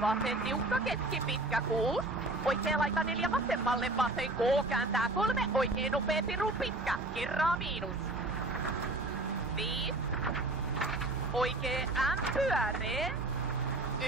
Vasen tiukka keski pitkä kuusi. Oikea laita neljä vasemmalle, vasen K kääntää kolme, oikein nopea piru pitkä, kirraa miinus. Viisi. Oikee M pyöree.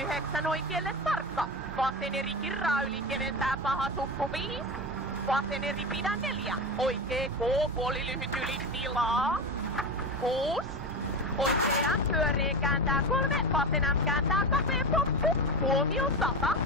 Yhdeksän oikealle tarkka. Vasen eri kirraa yli keventää paha suppu viisi. Vasen eri pidä neljä. Oikee K puoli lyhyt yli tilaa. Kuus. Oikea M pyöree kääntää kolme. Vasen M kääntää kapea poppu. Huomio sata.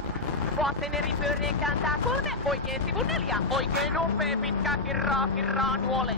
Vasen eri pyöree kääntää kolme. Oikein sivu neljä. Oikein nopea pitkä kirraa kirraa nuole.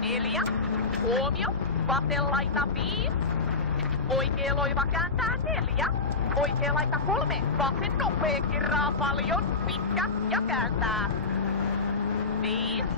Neljä. Huomio. Vasen laita viisi. Oikea loiva kääntää neljä. Oikea laita kolme. Vasen nopea kirraa paljon. Pitkä ja kääntää. Viisi.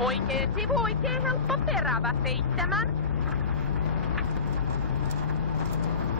Oikea sivu, oikein helppo terävä. Seitsemän.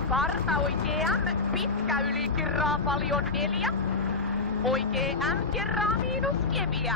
Karta oikea M, pitkä yli kirraa paljon neljä. Oikea M kirraa miinus keviä.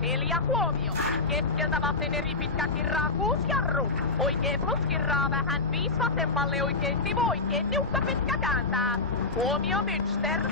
Neljä huomio. Keskeltä vasen eri pitkä kirraa kuusi jarru. Oikein plus kirraa vähän viisi vasemmalle oikein sivu oikein tiukka pitkä kääntää. Huomio Münster.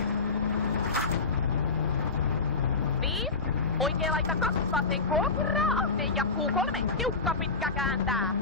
Oikea laita kaksi vasen K kirraa ahne jatkuu kolme tiukka pitkä kääntää.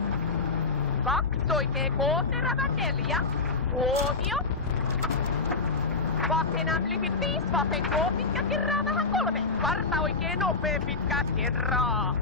Kaksi oikein K terävä neljä. Huomio. Vasen lyhyt vasen K pitkä kirraa vähän kolme. Karta oikein nopea pitkä kirraa.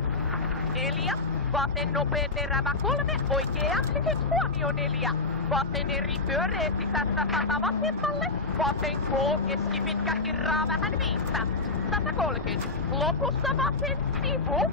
Neljä. Vasen nopea terävä kolme, oikea lyhyt huomio neljä. Vasen eri pyöree sisästä sata vasemmalle. Vasen K keskipitkä kirraa vähän viistä. 130. Lopussa vasen sivu.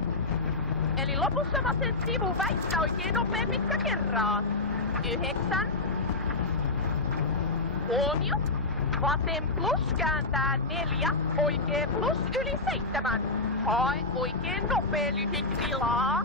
Eli lopussa vasen sivu väistä oikein nopea pitkä kerraa. Yhdeksän. Huomio. Vasen plus kääntää neljä, oikein plus yli seitsemän. Hae oikein nopea lyhyt tilaa.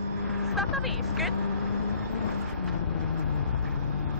150.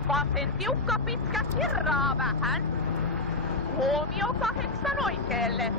Vasen tiukka pitkä kirraa vähän. Huomio kahdeksan oikealle.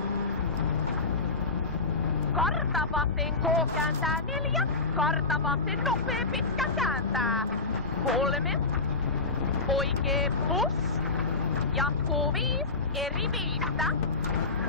Karta vasen K kääntää neljä. Karta vasen nopea pitkä kääntää. Kolme. Oikee plus. Jatkuu viisi eri viistä.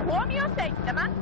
Huomio seitsemän.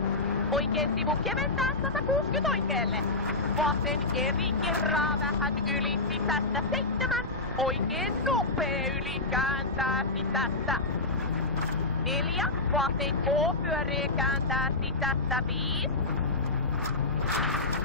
Oikein sivu keventää 160 oikealle. Vasen eri kirraa vähän yli sisästä seitsemän. Oikein nopea yli kääntää sisästä. Neljä. Vasen K pyöree kääntää sisästä viisi.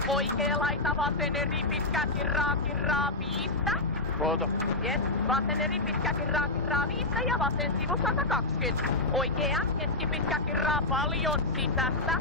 Oikea laita vasen eri pitkä kirraa viistä. Huolto. Yes, vasen eri pitkä kirraa viistä ja vasen sivu 120. Oikea keskipitkä kirraa paljon sisästä.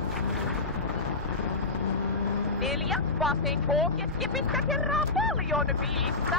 Neljä, vasen K keskipitkä kirraa paljon viistä.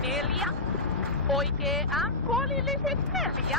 Neljä, oikea M lyhyt neljä.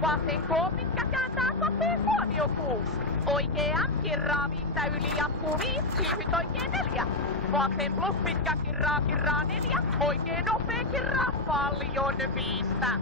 Vasen K pitkä kääntää kapea huomio kuusi. Oikea kirraa viistä yli jatkuu viisi, lyhyt oikein neljä. Vasen plus pitkä kirraa kirraa neljä, oikein nopea kirraa paljon viistä.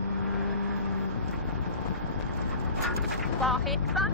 Kahdeksan.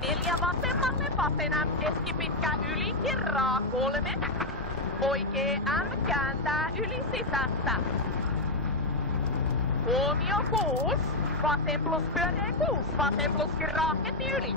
Neljä vasemmalle, vasen M keskipitkä yli kirraa kolme. Oikea M kääntää yli sisästä. Huomio kuus. Vasen plus pyöree kuus. Vasen plus kirraa heti yli.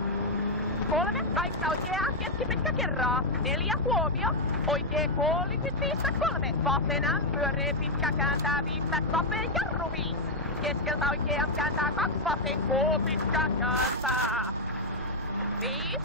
Kolme, kaikka oikea, keskipitkä kerraa. Neljä, huomio. Oikea K, lyhyt viistä kolme. Vasen M, pitkä, kääntää viistä, kapea jarru viisi. Keskeltä oikea kääntää kaksi, vasen K, pitkä, kääntää. Viisi.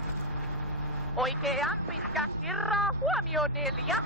Oikea M, pitkä, kirraa, huomio neljä.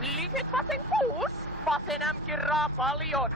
Lyhyt vasen kuus. Vasen M, kirraa paljon.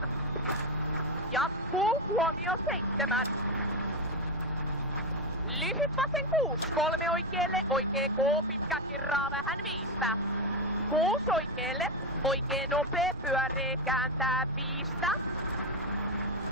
Jatkuu, huomio seitsemän. Lyhyt vasen kuus, kolme oikealle, oikee K, pitkä kirraa vähän viistä. Kuus oikealle, oikee nopea pyöree kääntää viistä.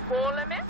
Kolme,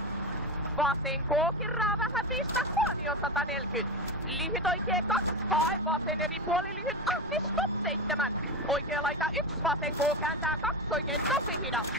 vasen K kirraa vähän viistä, huomio 140. Lyhyt oikee kaksi, hae vasen eri puoli lyhyt, ahti stop seitsemän. Oikea laita yksi, vasen K kääntää kaksi, oikein tosi hidas.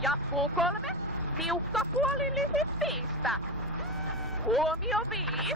Jatkuu kolme, tiukka puoli lyhyt viistä. Huomio viisi.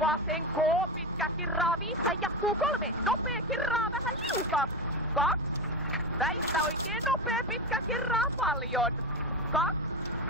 Vasen K, pitkä kirraa viistä, jatkuu kolme. Nopea kirraa vähän liukas. Kaksi. Väistä oikein nopea pitkä kirraa paljon. Kaksi.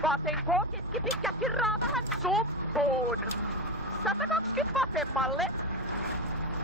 Vasen K keski pitkä kirraa vähän suppuun. 120 vasemmalle.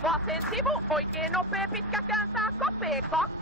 Vasen sivu oikein nopea pitkä kääntää kapea kaksi.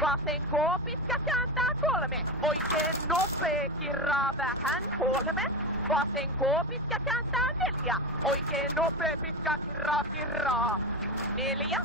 Vasen K pitkä kääntää kolme. Oikein nopea kirraa vähän kolme. Vasen K pitkä kääntää neljä. Oikein nopea pitkä kirraa kirraa. Neljä.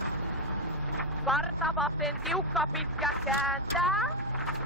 Varta vasen tiukka pitkä kääntää.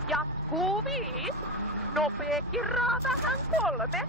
Jatkuu viisi. Nopea kirraa vähän kolme.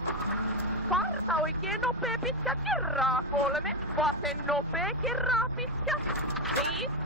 Karta oikein nopea pitkä kirraa kolme. Vasen nopea kirraa pitkä.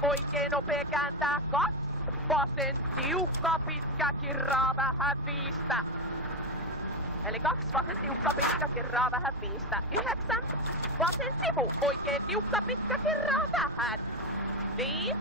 Oikein nopea kääntää kaksi. Vasen tiukka pitkä kirraa vähän viistä. Eli kaksi vasen tiukka pitkä kirraa vähän viistä. Yhdeksän. Vasen sivu. Oikein tiukka pitkä kirraa vähän. Viisi.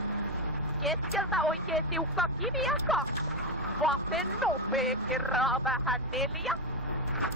Keskeltä oikein tiukka kiviä kaksi. Vasen nopea kirraa vähän neljä.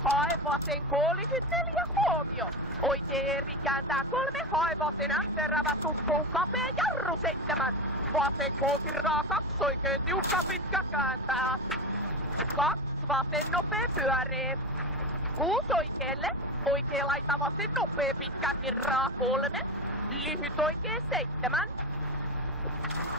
Hae vasen koolisyt neljä huomio. Oikein eri kääntää kolme. Hae vasen terävä suppuun kapea jarru seitsemän. Vasen kookirraa kaksi oikein tiukka pitkä kääntää. Kaksi vasen nopea pyöree. Kuusi oikealle. Oikein laita vasen nopea pitkä kirraa kolme. Lyhyt oikein seitsemän.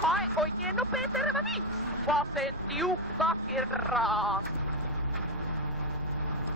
Hae oikein nopea terävä viisi. Vasen tiukka kirraa.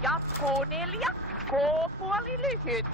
Jatkuu neljä. K-puoli lyhyt.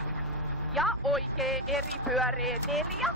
Ja oikein eri pyöree neljä.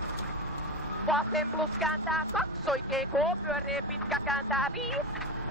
Vasen plus kääntää kaksi. Oikein K pyöree pitkä kääntää viisi.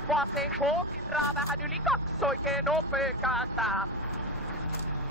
Vasen K kirraa vähän yli kaksi. Oikein nopea kääntää.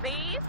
Viisi.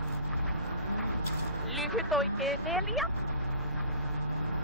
Lyhyt oikein neljä.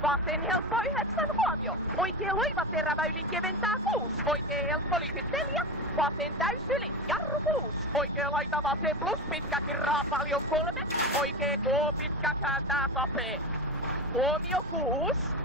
Vasen helppo yhdeksän huomio. Oikein loiva terävä yli keventää kuusi. Oikein helppo lyhyt neljä. Vasen täys yli. Jarru kuusi. Oikein laita vasen plus pitkä kirraa paljon kolme. Oikein K pitkä kääntää kapee. Huomio kuusi.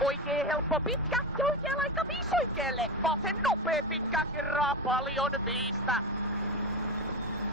Oikein helppo pitkä ja oikein laita viisi oikealle. Vasen nopea pitkä kirraa paljon viistä.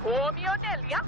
Huomio neljä.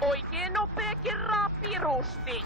Oikein nopea kirraa pirusti.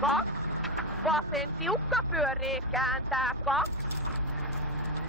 Kaksi. Vasen tiukka pyöree kääntää kaksi.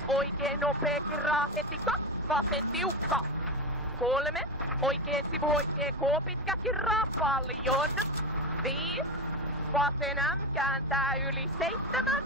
Oikein nopea kirraa heti kaksi. Vasen tiukka. Kolme. Oikein sivu oikein K pitkä kirraa paljon. Viisi. Vasen M kääntää yli seitsemän.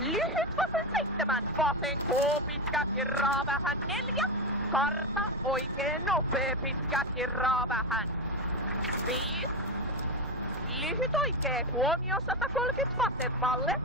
Lyhyt vasen seitsemän. Vasen K pitkä kirraa vähän neljä. Karta oikein nopea pitkä kirraa vähän. Viisi. Lyhyt oikein huomio 130 vasemmalle.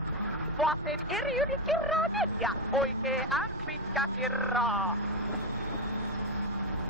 Vasen eri yli kirraa neljä. Oikein M pitkä kirraa.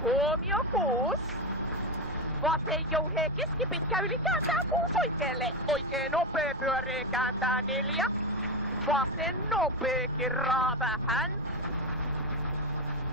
Huomio kuusi. Vasen jouhee keskipitkä yli kääntää kuusi oikealle. Oikein nopea pyöree kääntää neljä. Vasen nopea kirraa vähän.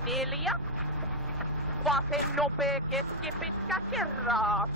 Neljä. Vasen nopea keskipitkä kerraa.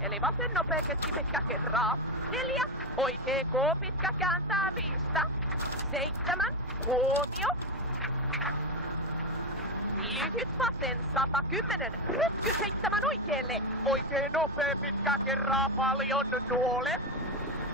Eli vasen nopea keskipitkä kerraa. Neljä. Oikein K pitkä kääntää viistä. Seitsemän. Huomio. Lyhyt vasen 110. Rytky seitsemän oikealle. Oikein nopea pitkä kerraa paljon nuole.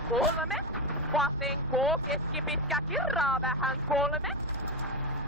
Kolme. Vasen K keskipitkä kerraa vähän kolme.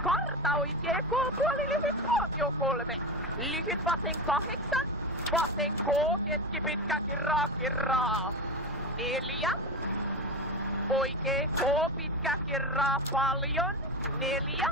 Karta oikein K puoli lyhyt huomio kolme. Lyhyt vasen kahdeksan. Vasen K keskipitkä kirraa kirraa. Neljä. Oikein K pitkä kirraa paljon. Neljä.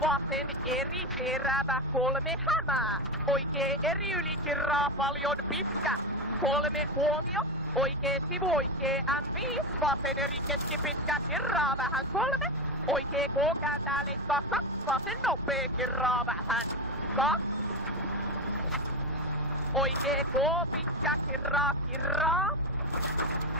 Vasen eri terävä kolme hämää. Oikein eri yli kirraa paljon pitkä. Kolme huomio. Oikein sivu oikein M5. Vasen eri keskipitkä kirraa vähän kolme. Oikein K kääntää leikkaa kaksi. Vasen nopea kirraa vähän. Kaksi. Oikein K pitkä kirraa kirraa.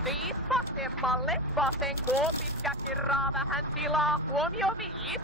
Viisi vasemmalle. Vasen K pitkä kirraa vähän tilaa. Huomio viisi.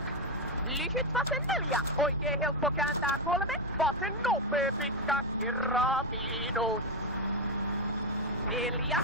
Lyhyt vasen neljä, oikein helppo kääntää kolme, vasen nopea pitkä. Kirra miinus. Neljä,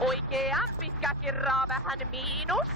oikein pitkä. Kirra vähän miinus.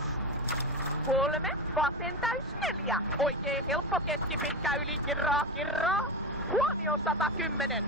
Kolme, vasen täys neljä, oikein helppo keskipitkä yli. Kirraa kirraa. Huomio 110,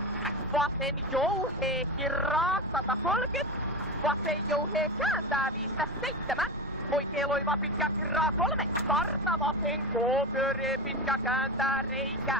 vasen jouhee. Kirraa 130, vasen jouhee. Kääntää 57. Poikeloiva pitkä kirraa kolme. Vartava penko, pyöree pitkä kääntää reikä.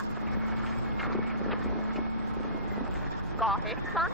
Kahdeksan.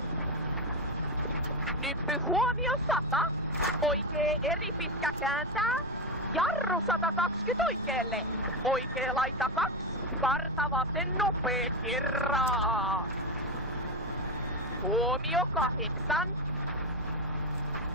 Nyppy huomio sata. Oikee eri pitkä kääntää. Jarru 120 oikealle. Oikea laita kaksi. Karta vasen nopee kirraa. Huomio kahdeksan.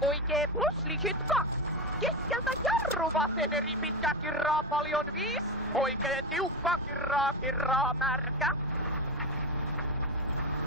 Oikee plus lihyt kaksi. Keskeltä jarru vasen eri pitkä kirraa paljon viisi. Oikee tiukka kirraa kirraa märkä.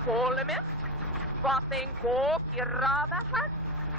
Kolme. Vasen K kirraa vähän.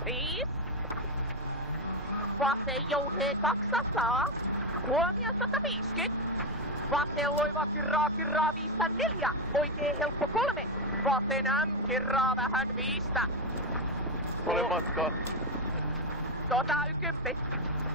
Viisi. Vasen jouhee 200. Huomio 150. Vasen loiva kirraa kirraa viistä neljä. Oikee helppo kolme. Vasen M kirraa vähän viistä. Paljon matkaa. Tota ykympi.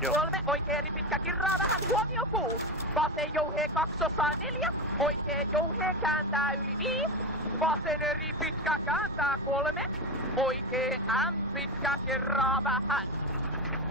Joo. Kolme oikee eri pitkä kirraa vähän huomio kuusi. Vasen jouhee kaksosaa neljä. Oikee jouhee kääntää yli viisi. Vasen eri pitkä kääntää kolme. Oikee M pitkä kirraa vähän.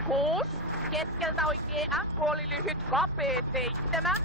Kuusi. Keskeltä oikee M puoli lyhyt kapee seitsemän.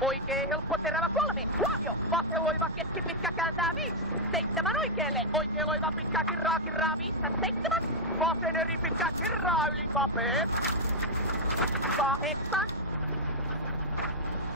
Oikee helppo terävä kolme. Huomio. Vasen loiva keskipitkä kääntää viisi. Seitsemän oikealle. Oikee loiva pitkä kirraa kirraa viistä seitsemän. Vasen eri pitkä kirraa yli kapee. Kahdeksan.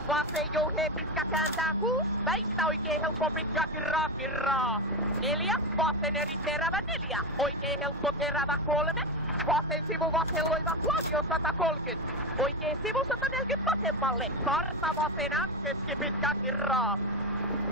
Vasen jouhee pitkä kääntää kuusi. Väistä oikee helppo pitkä kirraa kirraa. Neljä. Vasen eri terävä neljä. Oikee helppo terävä kolme. Vasen sivu vasen loiva huomio 130. Oikee sivu 140 vasemmalle. Karta vasen M keskipitkä kirraa.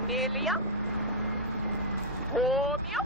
Neljä. Huomio.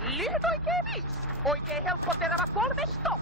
Lyhyt oikee viisi. Oikee helppo terävä kolme stop.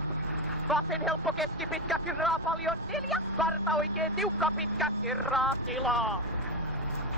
Vasen helppo keskipitkä kirraa paljon neljä. Karta oikee tiukka pitkä kirraa tilaa.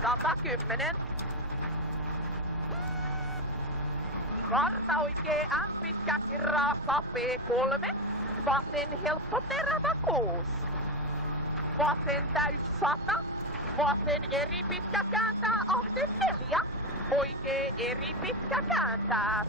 110. Karta oikee M pitkä kirraa kapee kolme. Vasen helppo terävä kuusi. Vasen täys sata. Vasen eri pitkä kääntää ahde neljä. Oikee eri pitkä kääntää.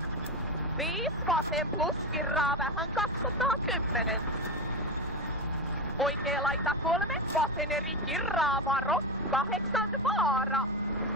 Viis vasen plus kirraa vähän 210. Oikee laita kolme, vasen eri kirraa varo, kahdeksan vaara.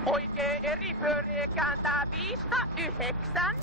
Oikee eri pyöreä kääntää viistä, yhdeksän.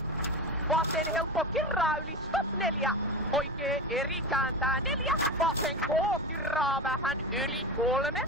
Vasen helppo kirraa yli stop neljä. Oikee eri kääntää neljä. Vasen K kirraa vähän yli kolme.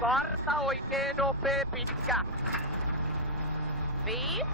Karta oikee nopee pitkä. Viisi.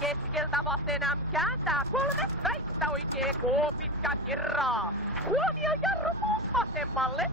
Keskeltä vasen M kääntää kolme. Väistä oikee K pitkä kirraa. Huomio jarru kuusi vasemmalle.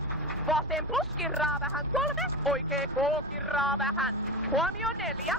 Vasen plus kirraa vähän kolme. Oikee K kirraa vähän. Huomio neljä.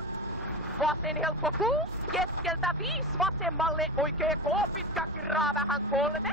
Vasen helppo kuusi. Keskeltä viisi vasemmalle. Oikee K pitkä kirraa vähän kolme.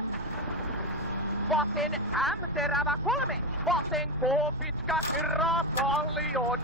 Vasen M terävä kolme. Vasen K pitkä kirraa paljon.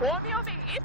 Huomio viisi.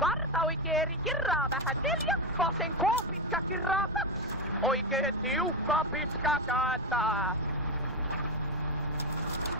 Karta oikee eri kirraa vähän neljä. Vasen K pitkä kirraa kaksi. Oikee tiukka pitkä kääntää.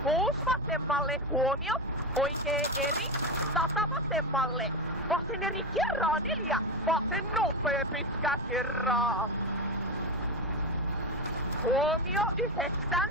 Kuusi vasemmalle huomio. Oikee eri. Sata vasemmalle. Vasen eri kirraa neljä. Vasen nopea pitkä kirraa. Huomio yhdeksän.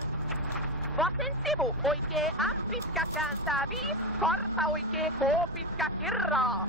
Vasen sivu, oikee M pitkä kääntää viisi, karta oikee K pitkä kirraa.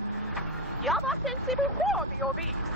Ja vasen sivu huomio viisi.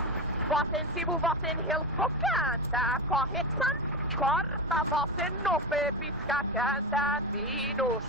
Vasen sivu vasen helppo kääntää kahdeksan. Karta vasen nopea pitkä kääntää miinus.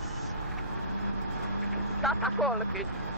130.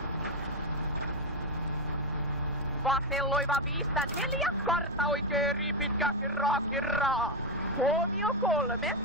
Vasen loiva viistä neljä, karta oikee eri pitkä kirraa kirraa. Huomio kolme.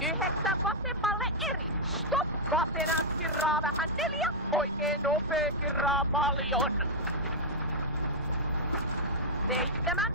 Yhdeksän vasemmalle eri. Stop! Vasenan kirraa vähän neljä. Oikein nopea kirraa paljon. Seitsemän.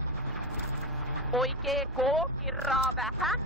Oikee K kirraa vähän.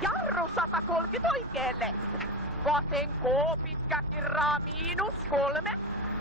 Jarru 130 oikealle. Vasen K pitkä kirraa miinus kolme.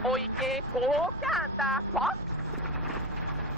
Oikee K.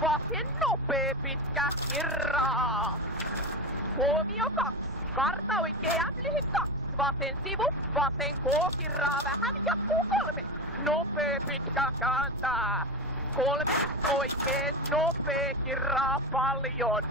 Vasen nopea pitkä kirraa. Huomio kaksi. Karta oikea lyhyt kaksi. Vasen sivu, vasen K kirraa vähän, jatkuu kolme. Nopea pitkä kääntää. Kolme. Oikein nopee kirraa paljon.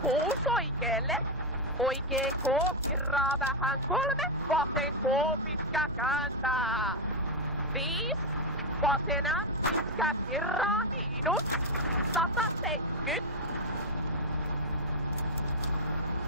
Kuusi oikeelle. Oikee K kirraa vähän. Kolme. Vasen K pitkä kääntää. Viis. Vasena pitkä kirraa miinus. 170.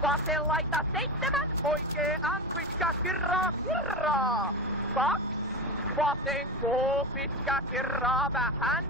Vasen laita seitsemän, oikee M pitkä kirraa kirraa. Kaksi, vasen K pitkä kirraa vähän.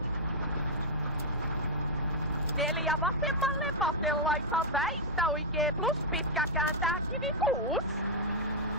Neljä vasemmalle, vasen laita väistä, oikee plus pitkä kääntää kivi kuusi.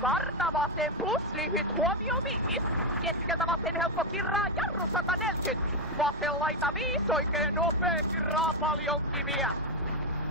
Karta vasen plus lyhyt huomio viis. Keskeltä vasen helppo kirraa jarru 140. Vasen laita viis, oikein nopea kirraa paljon kiviä.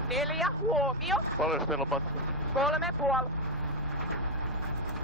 Neljä huomio. Paljon teillä on matkaa? Kolme puoli.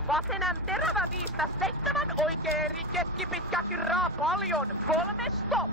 Vasen M terävä viistä seitsemän, oikea eri keskipitkä kirraa paljon. Kolme stop.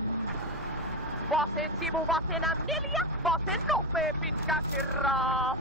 Vasen sivu vasen M neljä, vasen nopea pitkä kirraa.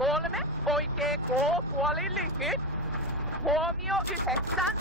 Kolme, oikea K puoli lyhyt. Huomio yhdeksän.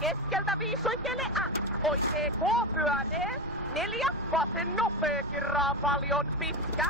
Keskeltä viisi oikealle M. Oikea K pyöree. Neljä, vasen nopea kirraa paljon pitkä.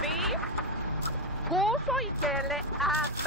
Viisi. Kuusi oikealle M.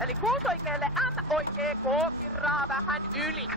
Eli kuusi oikealle M, oikea K kirraa vähän yli.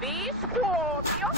Viisi huomio.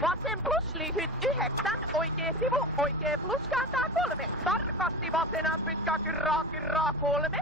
Vasen plus lyhyt yhdeksän, oikea sivu, oikea plus kääntää kolme. Tarkasti vasena pitkä kirraa, kirraa kolme.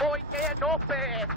Oikea nopee.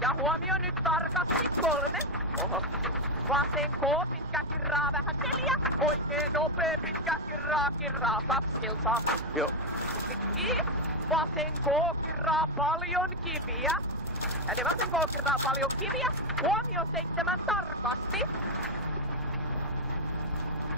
Ja huomio nyt tarkasti kolme. Oha. Vasen K pitkä kirraa vähän neljä. Oikea nopea pitkä kirraa, kirraa kaksi kilsaa. Joo. Vasen K kirraa paljon kiviä. Eli vasen K kirraa paljon kiviä. Huomio seitsemän tarkasti.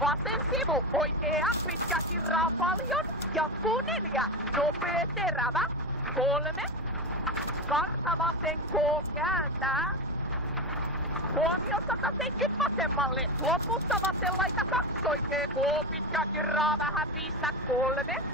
Vasen sivu, oikea pitkä kirraa paljon. Jatkuu neljä, nopea terävä. Kolme. Karta vasen K kääntää. Huomio 170 vasemmalle. Lopussa vasen laita kaksi oikea K pitkä kirraa vähän viistä kolme.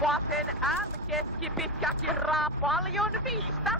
Vasen M keskipitkä kirraa paljon viistä.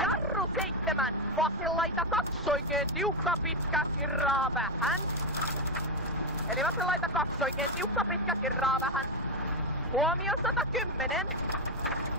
Jarru seitsemän. Vasen laita kaksi oikein tiukka pitkä kirraa vähän. Eli vasen laita kaksi oikein tiukka pitkä kirraa vähän. Huomio 110.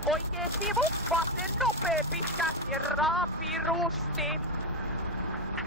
Oikea sivu, vasen nopea pitkä kirraa pirusti.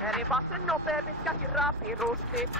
Eli vasen nopea pitkä kirraa pirusti.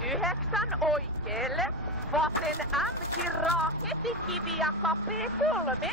Yhdeksän oikealle. Vasen M kirraa heti kiviä kapee kolme.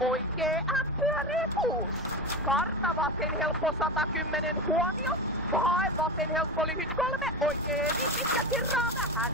Oikee M pyöree kuusi. Karta vasen helppo 110 huomio. Hae vasen helppo lyhyt kolme. Oikee eli pitkä kirraa vähän.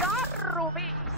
Jarru viisi.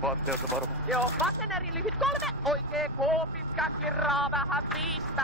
Pantteelta varmaan. Joo, vasen eri lyhyt kolme, oikee K pitkä kirraa vähän viistä.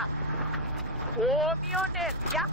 Huomio neljä.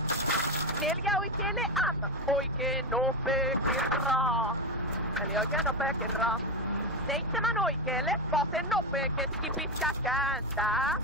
Neljä oikealle M, oikein nopea kirraa. Eli oikein nopea kirraa. Seitsemän oikealle, vasen nopea keskipitkä kääntää.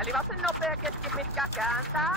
Eli vasen nopea keskipitkä kääntää.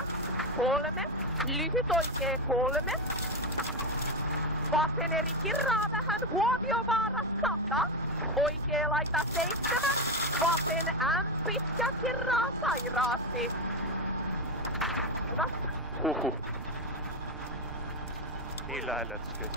Kolme, lyhyt oikee kolme. Vasen eri kirraa vähän huomiovaara sata. Oikee laita seitsemän. Vasen M pitkä kirraa sairaasti. Hyvä. Huhhuh. Niin lähellä äsken.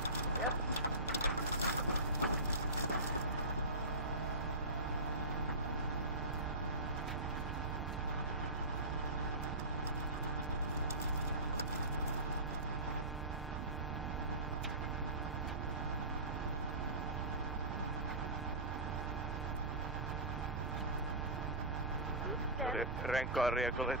Renkaan riekolit.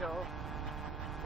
Joo.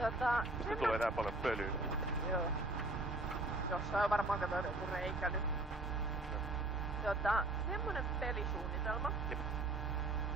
Tota, Mistä tulee nää paljon pölyä? Joo. Jossain on varmaan kato joku reikä nyt. Tota, semmonen pelisuunnitelma. Jep.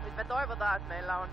Nyt me toivotaan, että meillä on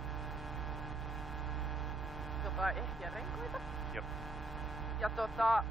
jotain ehtiä renkaita. Jep. Ja tota,